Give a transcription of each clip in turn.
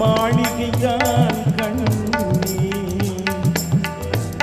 மாளிகையான் கண்ணி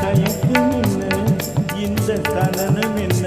தயக்கும் என்ன இந்த தனனம் என்ன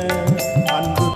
அன்பு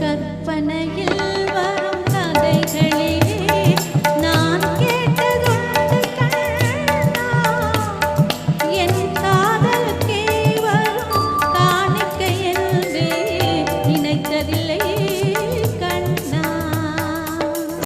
கற்பனையில் வரும் கதைகளே நினைத்ததில்லையே.